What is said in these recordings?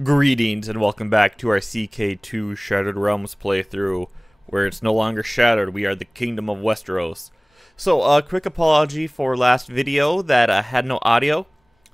Greetings and welcome back to our CK2 Shattered Realms playthrough, where it's no longer shattered, we are the Kingdom of Westeros. So, a uh, quick apology for last video that I had no audio.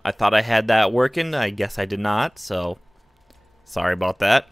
I thought I had that working, I guess I did not, so sorry about that.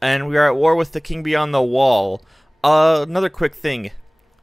And we are at war with the King Beyond the Wall. Uh, another quick thing,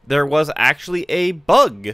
there was actually a bug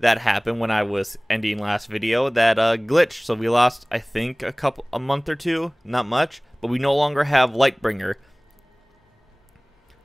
that happened when I was ending last video that uh, glitched. So we lost, I think, a couple, a month or two, not much, but we no longer have Lightbringer.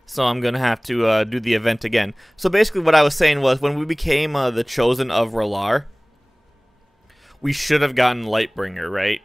So I'm gonna have to uh, do the event again. So basically, what I was saying was when we became uh, the chosen of R'hllor, we should have gotten Lightbringer, right?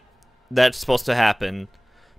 That's supposed to happen,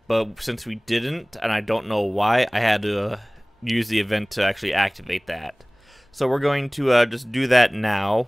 but since we didn't, and I don't know why, I had to uh, use the event to actually activate that. So we're going to uh, just do that now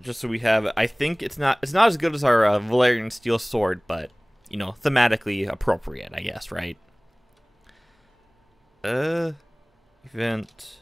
just so we have. I think it's not it's not as good as our uh, Valyrian steel sword, but you know, thematically appropriate, I guess, right? Uh, event,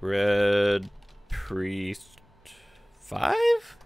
red priest five.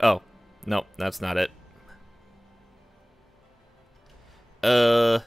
Oh, no, that's not it. Uh.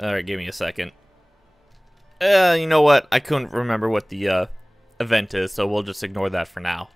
Alright, give me a second. Uh, you know what? I couldn't remember what the uh, event is, so we'll just ignore that for now.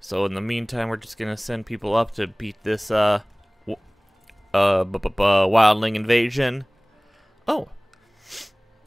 So in the meantime, we're just gonna send people up to beat this uh, uh, b -b -b wildling invasion. Oh,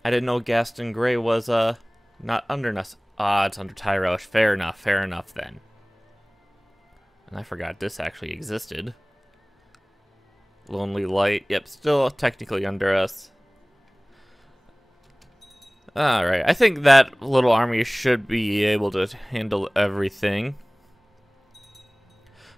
I didn't know Gaston Grey was uh not under us. Ah, it's under Tyrosh. Fair enough. Fair enough then. And I forgot this actually existed. Lonely Light. Yep, still technically under us. Alright, I think that little army should be able to handle everything.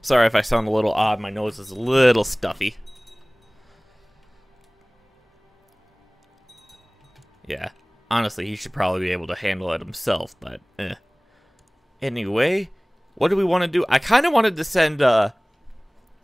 Sorry if I sound a little odd, my nose is a little stuffy. Yeah, honestly, he should probably be able to handle it himself, but eh. Anyway, what do we want to do? I kind of wanted to send uh,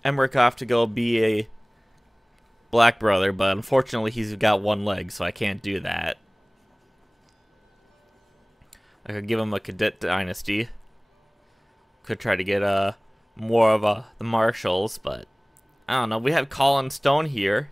Emeric off to go be a Black Brother, but unfortunately he's got one leg, so I can't do that. I could give him a cadet dynasty. Could try to get a uh, more of a the marshals, but I don't know. We have Colin Stone here.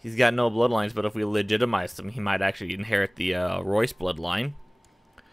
He's got no bloodlines, but if we legitimize him, he might actually inherit the uh, Royce bloodline.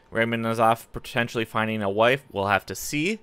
Raymond is off potentially finding a wife. We'll have to see.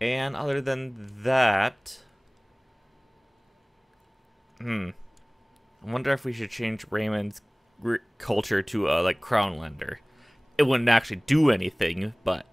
And other than that... Hmm. I wonder if we should change Raymond's culture to a like Crownlander. It wouldn't actually do anything, but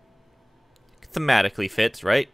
thematically fits, right?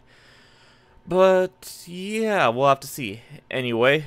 But yeah, we'll have to see. Anyway,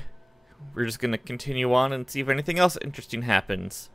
we're just gonna continue on and see if anything else interesting happens.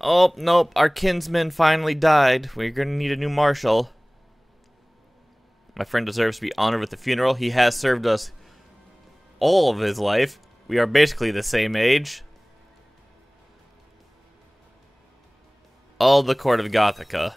Oh, nope, our kinsman finally died. We're gonna need a new marshal. My friend deserves to be honored with the funeral. He has served us all of his life. We are basically the same age. All the court of Gothica.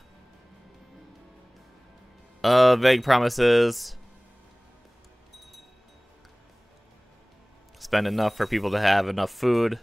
Uh, vague promises. Spend enough for people to have enough food.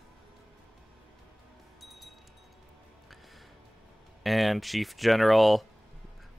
And Chief General.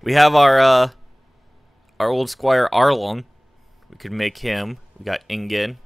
We have our, uh, our old Squire Arlong. We could make him. We got Ingen.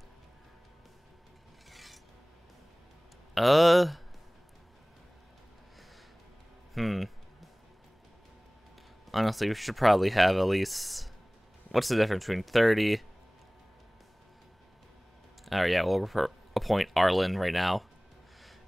Uh... Hmm. Honestly, we should probably have at least... What's the difference between 30... Oh, yeah, we'll appoint Arlen right now.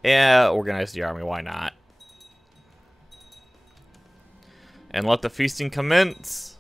Yeah, organize the army, why not? And let the feasting commence!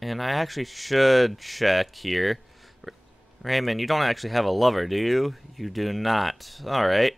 And I actually should check here. Raymond, you don't actually have a lover, do you? You do not. Alright.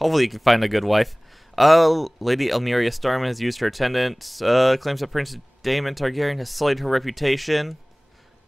Hopefully you can find a good wife. Uh, Lady Elmyria Starman has used her attendants. Uh, claims that Prince Daemon Targaryen has sullied her reputation.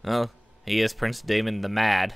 Oh, he is Prince Daemon the Mad.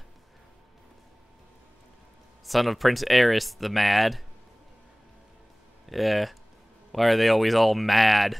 Son of Prince Aerys the Mad. Yeah. Why are they always all mad?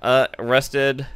Uh, arrested.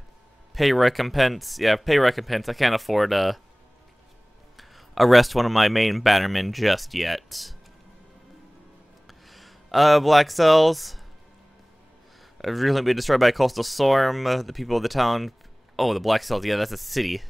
Pay recompense. Yeah, pay recompense. I can't afford, uh, arrest one of my main bannermen just yet. Uh, Black Cells. I've recently been destroyed by a coastal storm. Uh, the people of the town... Oh, the Black Cells. Yeah, that's a city.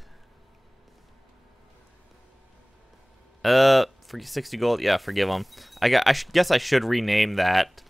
Uh, for 60 gold. Yeah, forgive them. I, got, I guess I should rename that.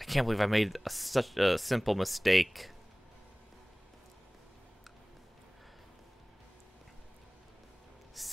I can't believe I made a, such a simple mistake.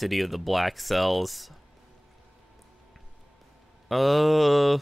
City of the Black Cells. Uh,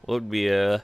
what would be a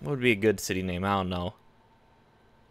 what would be a good city name? I don't know.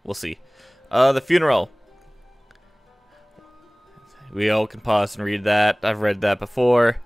We'll see. Uh, the funeral. We all can pause and read that. I've read that before.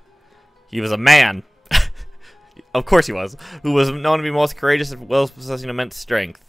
He was a man. of course he was. Who was known to be most courageous as well as possessing immense strength.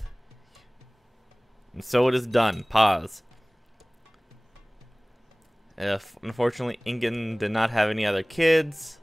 And so it is done. Pause. If, unfortunately, Ingen did not have any other kids.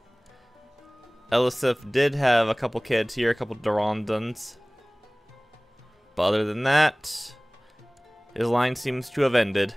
Elisif did have a couple kids here, a couple Durrandons. But other than that, his line seems to have ended.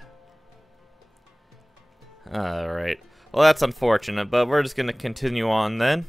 Alright. Well, that's unfortunate, but we're just going to continue on then.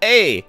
Hey!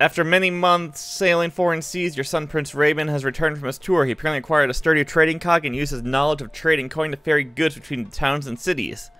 After many months sailing foreign seas, your son Prince Raven has returned from his tour. He apparently acquired a sturdy trading cog and used his knowledge of trading coin to ferry goods between towns and cities.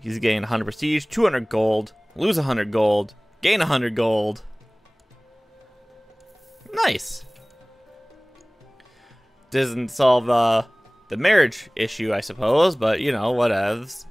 He's gained 100 prestige, 200 gold, lose 100 gold, gain 100 gold. Nice. Doesn't solve uh, the marriage issue, I suppose, but you know, whatevs.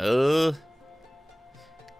Uh,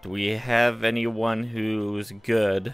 do we have anyone who's good?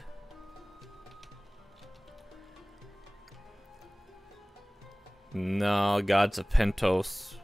No, Gods of Pentos.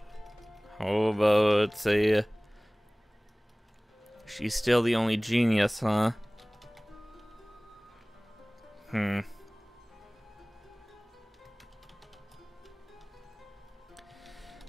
How about, say, she's still the only genius, huh? Hmm.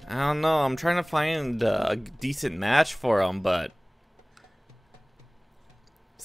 I don't know. I'm trying to find a decent match for him, but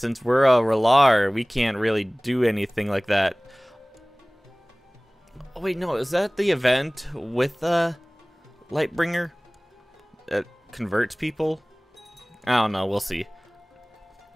since we're a R'hllor, we can't really do anything like that. Oh, wait, no. Is that the event with uh, Lightbringer that converts people? I don't know. We'll see.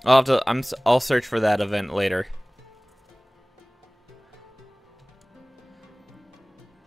I'll have to. I'm. I'll search for that event later.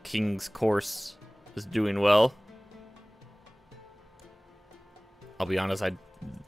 King's course is doing well. I'll be honest, I,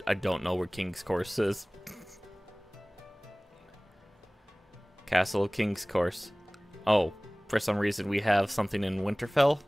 I don't know where King's Course is. Castle King's Course. Oh, for some reason we have something in Winterfell.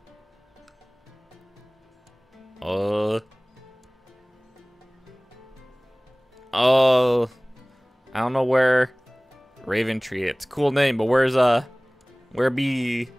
Uh. Oh. I don't know where Raven Tree. It's cool name, but where's uh where be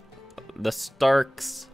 the Starks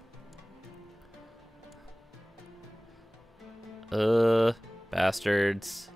Uh, bastards.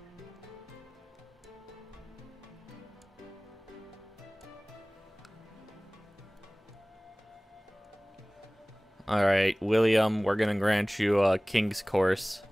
Alright, William, we're gonna grant you a King's Course.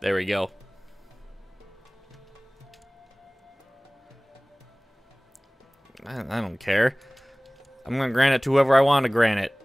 There we go. I, I don't care. I'm gonna grant it to whoever I want to grant it.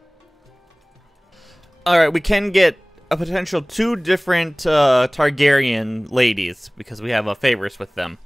Alright, we can get a potential two different uh, Targaryen ladies because we have a favorites with them.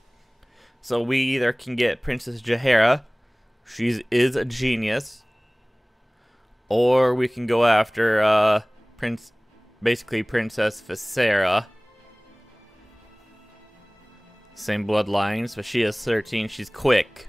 So we either can get Princess Jaehaera, she is a genius, or we can go after uh, Prince, basically Princess Visera. Same bloodlines, but she is 13. She's quick.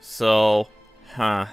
So, huh.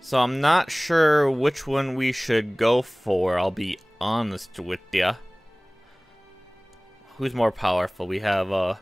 So I'm not sure which one we should go for, I'll be honest with ya. Who's more powerful? We have, uh,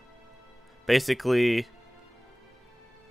basically,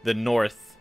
the North.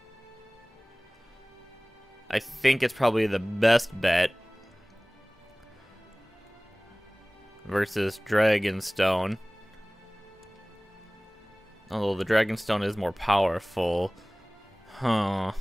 I think it's probably the best bet. Versus Dragonstone. Although the Dragonstone is more powerful. Huh.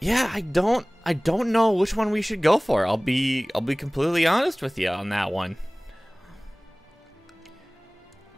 yeah, I don't I don't know which one we should go for. I'll be I'll be completely honest with you on that one.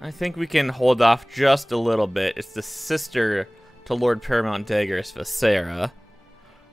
I think we can hold off just a little bit. It's the sister to Lord Paramount Dagger's Visera.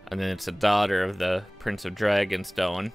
And then it's a daughter of the Prince of Dragonstone.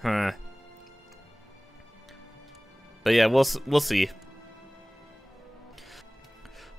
Huh. But yeah, we'll we'll see.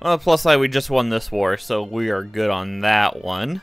Uh, plus side, we just won this war, so we are good on that one.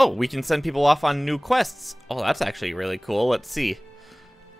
Oh, we can send people off on new quests. Oh, that's actually really cool. Let's see.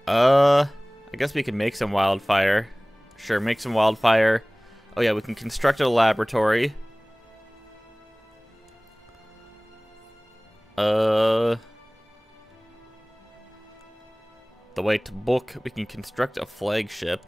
Uh, I guess we can make some wildfire. Sure, make some wildfire. Oh yeah, we can construct a laboratory. Uh... The way to book, we can construct a flagship.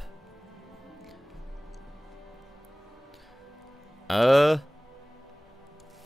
Uh...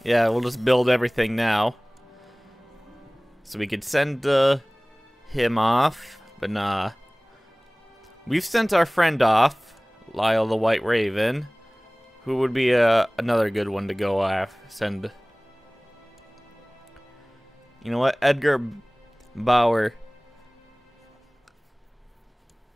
Yeah, we'll just build everything now. So we could send uh, him off, but nah. We've sent our friend off, Lyle the White Raven, who would be uh, another good one to go off, send. You know what, Edgar Bauer.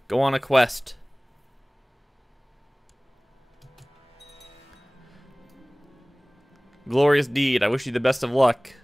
Go on a quest. Glorious deed. I wish you the best of luck.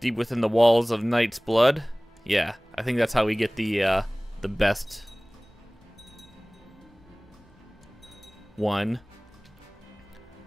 Deep within the walls of Night's Blood. Yeah, I think that's how we get the uh, the best one.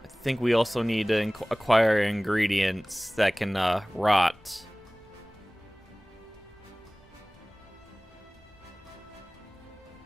I think we also need to acquire ingredients that can uh, rot.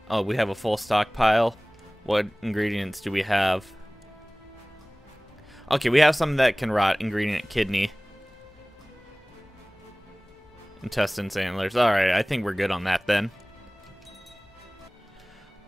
Oh, we have a full stockpile. What ingredients do we have? Okay, we have some that can rot. Ingredient kidney. Intestines, antlers. Alright, I think we're good on that then.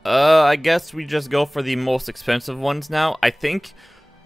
Uh, I guess we just go for the most expensive ones now. I think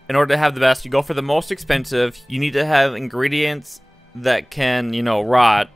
in order to have the best, you go for the most expensive. You need to have ingredients that can, you know, rot.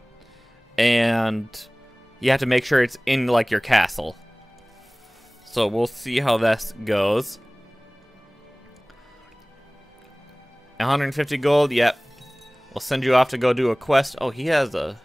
And you have to make sure it's in, like, your castle. So we'll see how this goes. 150 gold, yep. We'll send you off to go do a quest. Oh, he has a...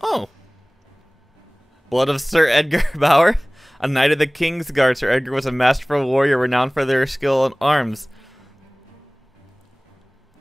Oh. Blood of Sir Edgar Bauer. A knight of the King's Guard, Sir Edgar was a masterful warrior renowned for their skill in arms.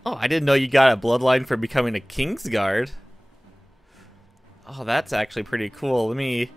Oh, I didn't know you got a bloodline for becoming a King's Guard. Oh, that's actually pretty cool. Let me...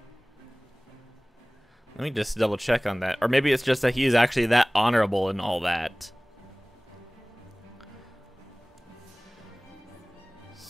Let me just double check on that. Or maybe it's just that he's actually that honorable and all that.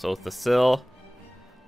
So the sill.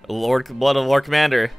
Lord Blood of Lord Commander.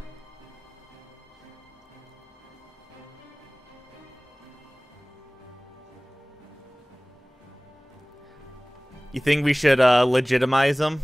You think we should uh, legitimize him?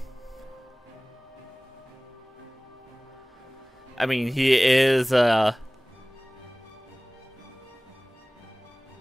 I mean, he is, uh...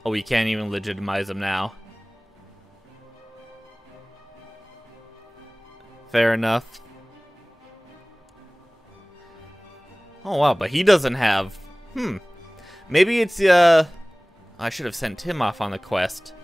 Oh, we can't even legitimize him now. Fair enough. Oh, wow, but he doesn't have... Hmm. Maybe it's, uh... I should have sent him off on the quest.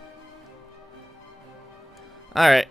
Alright.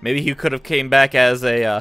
Maybe he could have came back as a, uh,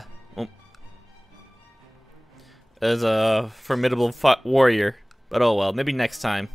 as a formidable warrior. But oh well, maybe next time.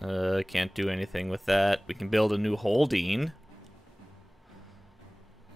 Uh, can't do anything with that. We can build a new holding.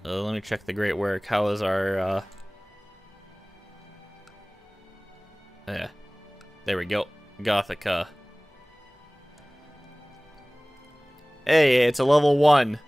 Uh, let me check the Great Work. How is our, uh... Yeah. There we go. Gothica. Hey, it's a level 1.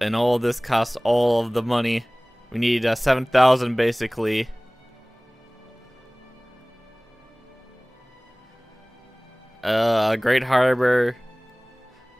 And all this costs all of the money. We need uh, 7,000 basically. Uh, Great Harbor.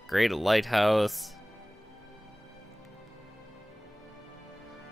Great Lighthouse.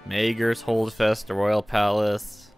Maegor's Holdfast, the Royal Palace.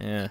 Yeah.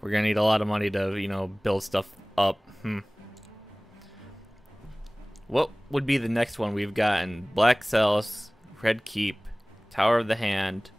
We're gonna need a lot of money to, you know, build stuff up. Hmm. What would be the next one we've gotten? Black Cells, Red Keep, Tower of the Hand.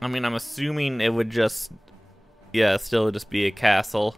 I mean, I'm assuming it would just, yeah, still just be a castle.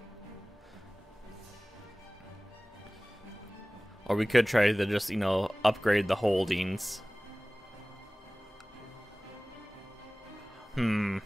Or we could try to just, you know, upgrade the holdings. Hmm.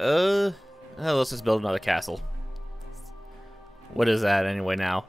Uh, uh, let's just build another castle. What is that anyway now?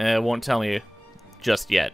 Uh, it won't tell me just yet.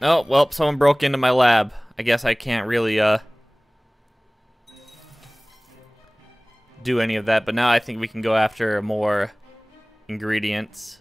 Oh, well, someone broke into my lab. I guess I can't really, uh, do any of that, but now I think we can go after more ingredients.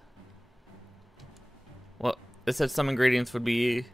Well, it said some ingredients would be...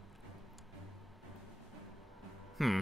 Hmm.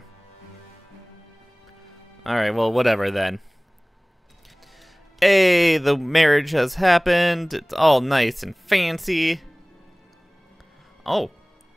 Alright, well, whatever then. Hey, the marriage has happened. It's all nice and fancy. Oh,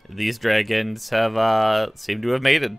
these dragons have, uh, seem to have mated.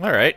Alright.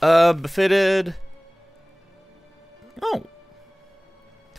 Uh, befitted. Oh.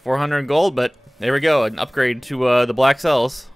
400 gold, but there we go. An upgrade to, uh, the black cells.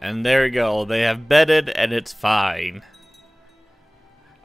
And there we go. They have bedded and it's fine.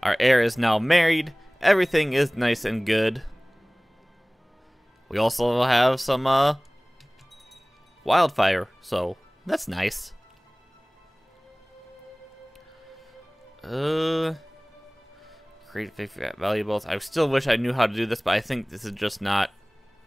Our heir is now married. Everything is nice and good. We also have some uh, wildfire, so that's nice. Uh, create valuables. I still wish I knew how to do this, but I think this is just not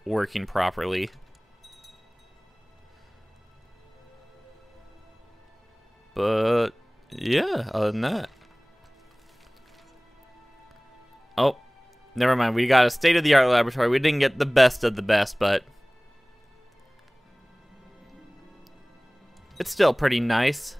working properly. But, yeah, other than that. Oh, never mind. We got a state-of-the-art laboratory. We didn't get the best of the best, but... It's still pretty nice.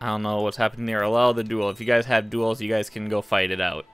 I don't know what's happening there. Allow the duel. If you guys have duels, you guys can go fight it out.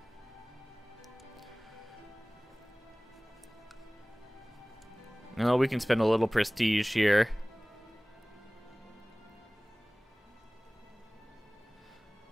No, we can spend a little prestige here.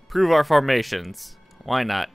Prove our formations. Why not?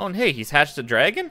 Oh, and hey, he's hatched a dragon?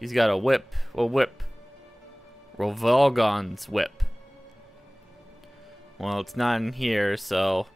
He's got a whip. A whip. Rovalgon's whip. Well, it's not in here, so...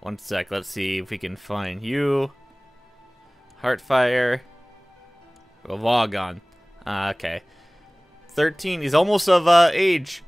One sec, let's see if we can find you. Heartfire. Rovalgon. Uh, okay. 13, he's almost of uh, age.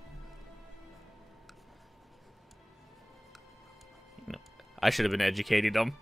I should have been educating him.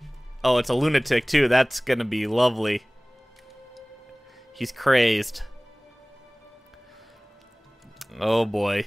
Oh, it's a lunatic too. That's gonna be lovely. He's crazed. Oh boy.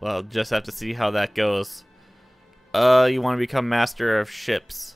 Well, just have to see how that goes. Uh, you want to become master of ships?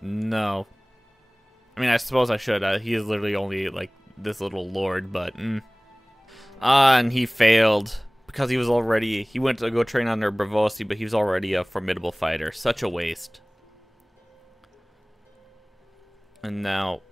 No. I mean, I suppose I should. Uh, he is literally only, like, this little lord, but... Mm. Ah, and he failed. Because he was already... He went to go train under Braavosi, but he was already a formidable fighter. Such a waste. And now...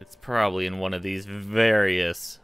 It's probably in one of these various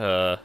uh,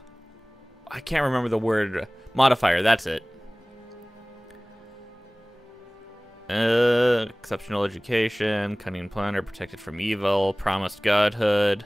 I can't remember the word modifier. That's it. Uh, exceptional education, cunning planner, protected from evil, promised godhood.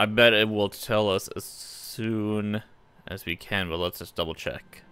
I bet it will tell us as soon as we can, but let's just double check.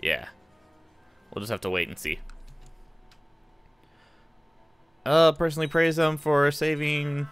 Yeah. We'll just have to wait and see. Uh, personally praise them for saving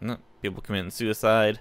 no, people committing suicide.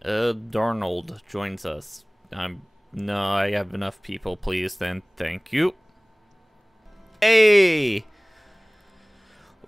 Uh, Darnold joins us. I'm no, I have enough people, please. Then thank you. Hey.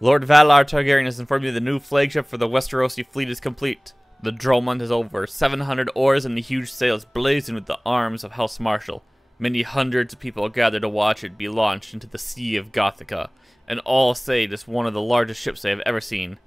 Lord Valar Targaryen has informed me the new flagship for the Westerosi fleet is complete. The Dromund has over 700 oars and the huge sails blazing with the arms of House Marshall. Many hundreds of people gather to watch it be launched into the Sea of Gothica, and all say it is one of the largest ships they have ever seen.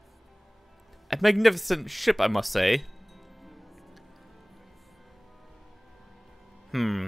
A magnificent ship, I must say. Hmm.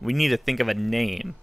We need to think of a name.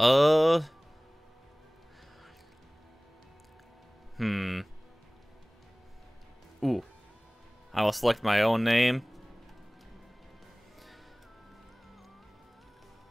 Uh... Hmm. Ooh. I will select my own name.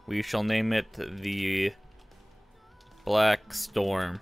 We shall name it the Black Storm.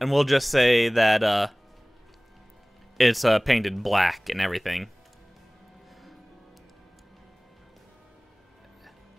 And we'll just say that uh, it's uh, painted black and everything.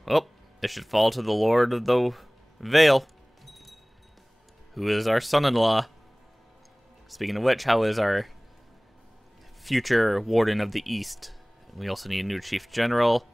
Well, it should fall to the Lord of the Vale, who is our son-in-law. Speaking of which, how is our future Warden of the East? We also need a new Chief General.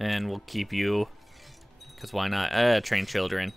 And we'll keep you, because why not? Uh, train children.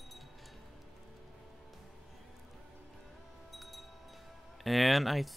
And I th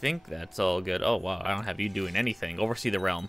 think that's all good. Oh, wow, I don't have you doing anything. Oversee the realm.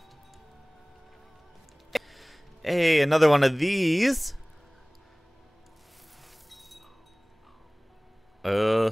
Hey, another one of these. Uh,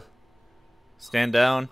stand down.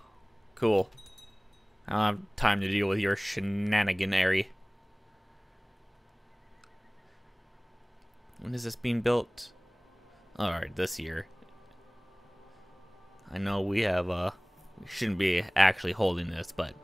Cool. I don't have time to deal with your shenaniganary. When is this being built? Alright, this year. I know we have, uh, we shouldn't be actually holding this, but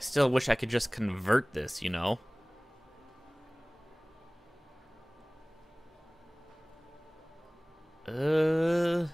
I still wish I could just convert this, you know? Uh...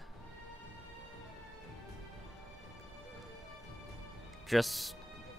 Just,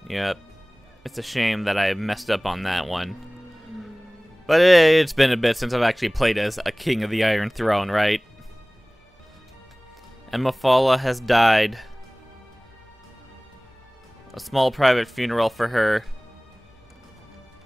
yep. It's a shame that I messed up on that one. But it's been a bit since I've actually played as a King of the Iron Throne, right? Emma Fala has died. A small private funeral for her.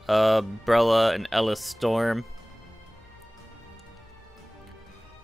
Uh, Brella and Ellis Storm.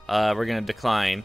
Uh, we're gonna decline.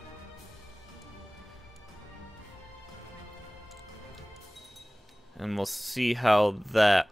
And we'll see how that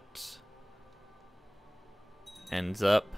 ends up.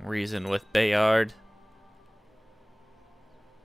Reason with Bayard.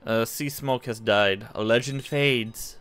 Uh, Sea Smoke has died. A legend fades.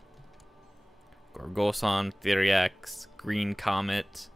Gorgosan, Theriax, Green Comet.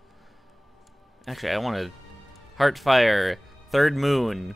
Actually, I want to... Heartfire, Third Moon.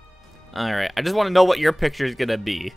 Alright, I just want to know what your picture is going to be.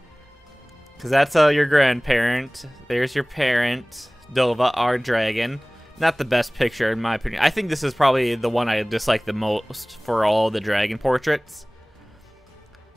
Because that's uh, your grandparent. There's your parent, Dova, our dragon. Not the best picture, in my opinion. I think this is probably the one I dislike the most for all the dragon portraits.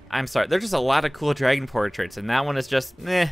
I'm sorry, there's just a lot of cool dragon portraits, and that one is just, eh.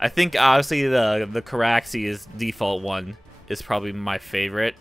I think obviously the the Caraxes default one is probably my favorite.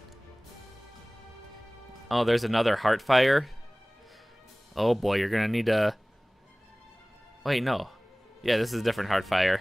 Oh, there's another Heartfire. Oh boy, you're gonna need to. Wait, no. Yeah, this is a different Heartfire.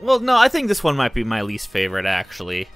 Well, no, I think this one might be my least favorite, actually.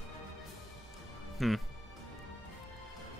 Hmm.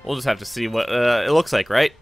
We'll just have to see what uh, it looks like, right?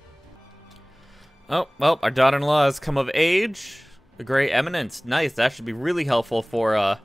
Oh, well, our daughter-in-law has come of age. The Grey Eminence. Nice. That should be really helpful for uh,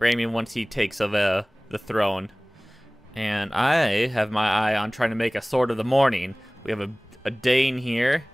once he takes of uh, the throne. And I have my eye on trying to make a Sword of the Morning. We have a, a Dane here.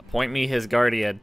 Appoint me his guardian.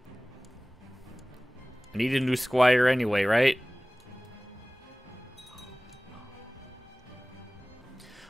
I need a new squire anyway, right?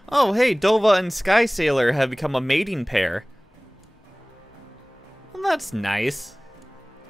Oh, hey, Dova and Sky Sailor have become a mating pair. Well, that's nice.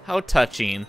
How touching.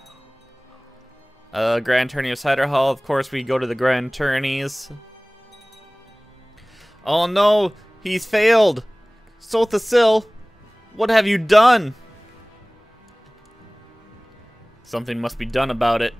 Uh, Grand Tourney of Cider Hall, of course we go to the Grand Tourneys. Oh no, he's failed! Sothasil, what have you done? Something must be done about it.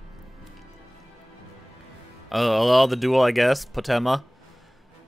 Uh, allow the duel, I guess, Potema.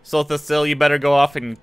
Sothasil, you better go off and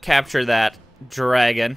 capture that dragon.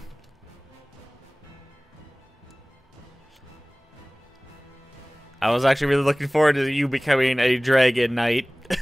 I was actually really looking forward to you becoming a dragon knight.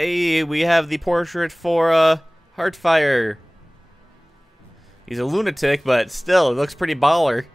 Hey, we have the portrait for uh, Heartfire. He's a lunatic, but still, it looks pretty baller.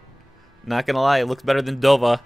Not gonna lie, it looks better than Dova.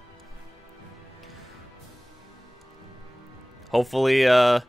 Hopefully, uh,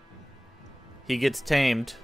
he gets tamed.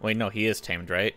Wait, no, he is tamed, right?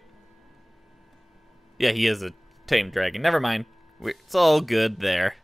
Yeah, he is a tamed dragon. Never mind. It's all good there.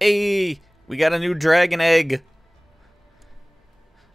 Hey, we got a new dragon egg.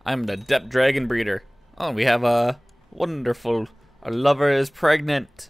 I'm the Adept Dragon Breeder. Oh, we have a wonderful. Our lover is pregnant.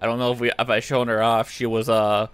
I don't know if we if I shown her off. She was uh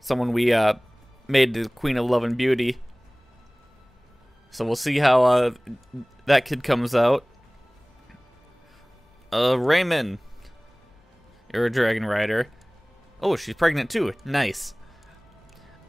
someone we uh made the Queen of Love and Beauty. So we'll see how uh that kid comes out. Uh Raymond. You're a dragon rider. Oh, she's pregnant too. Nice.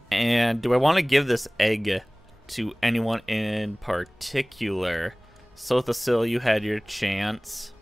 And do I want to give this egg to anyone in particular? Sothasil, you had your chance.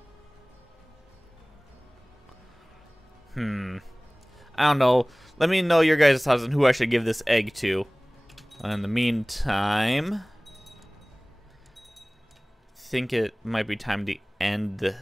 Hmm. I don't know. Let me know your guys' thoughts on who I should give this egg to. In the meantime, think it might be time to end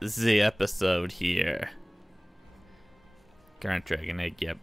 the episode here. Current Dragon Egg, yep.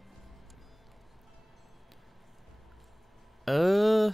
Uh.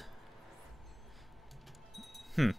Hmm.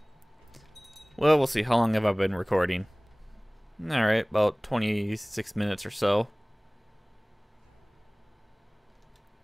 Well, we'll see. How long have I been recording? Alright, about 26 minutes or so.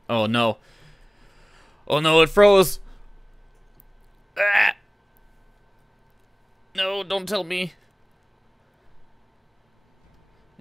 Oh no. Oh no, it froze! Ah! No, don't tell me.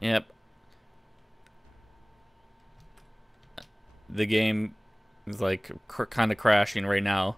Yep. The game is like kind of crashing right now.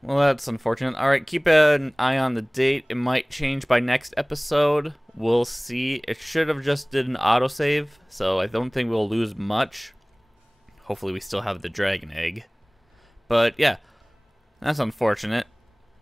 Well, that's unfortunate. All right, keep an eye on the date. It might change by next episode. We'll see. It should have just did an autosave, so I don't think we'll lose much. Hopefully we still have the dragon egg. But yeah, that's unfortunate.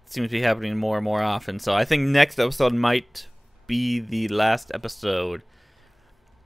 Seems to be happening more and more often. So I think next episode might be the last episode.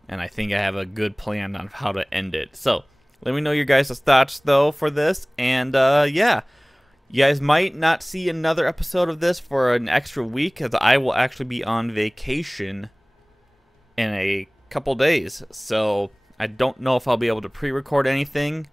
And I think I have a good plan on how to end it. So let me know your guys' thoughts, though, for this. And uh, yeah. You guys might not see another episode of this for an extra week, as I will actually be on vacation in a couple days. So I don't know if I'll be able to pre-record anything,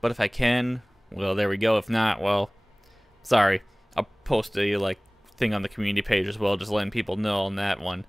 but if I can, well, there we go. If not, well, sorry. I'll post a like thing on the community page as well, just letting people know on that one.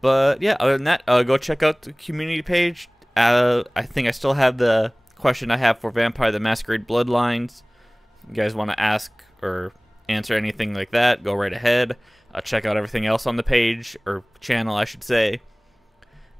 But yeah, other than that, uh, go check out the community page. Uh, I think I still have the question I have for Vampire the Masquerade Bloodlines you guys want to ask or answer anything like that, go right ahead. Uh, check out everything else on the page, or channel, I should say.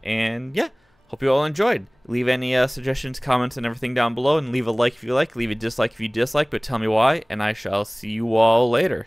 And yeah, hope you all enjoyed. Leave any uh, suggestions, comments, and everything down below, and leave a like if you like, leave a dislike if you dislike, but tell me why, and I shall see you all later.